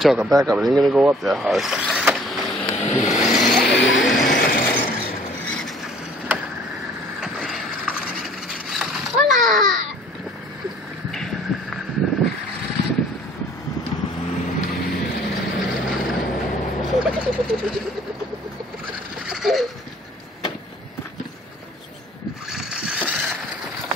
Chuck, back up. It ain't gonna go up that high.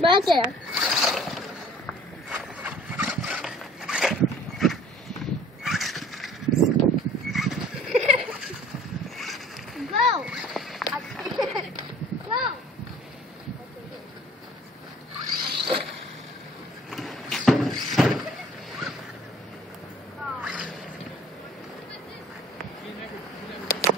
맞아요.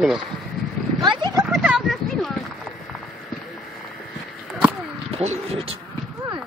You know, Why did you put the other thing on? put it. What?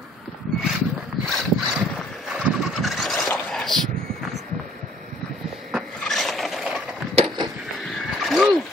Move.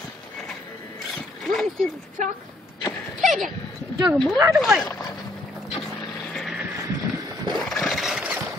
Let me see truck. Take it. Jungle, move out of the way.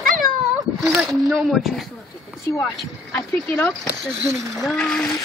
Hello. There's like no more juice left. See, watch. I pick it up. There's gonna be none.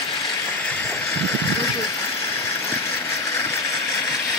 No juice.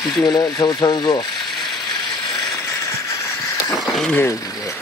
Keep doing that until it turns off. I'm here to do that.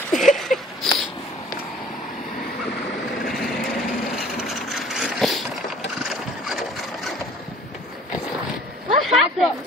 What happened?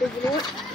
Is it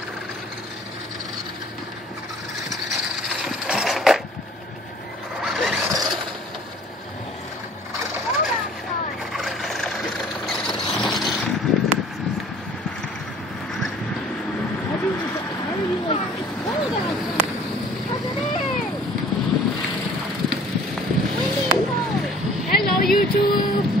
YouTube.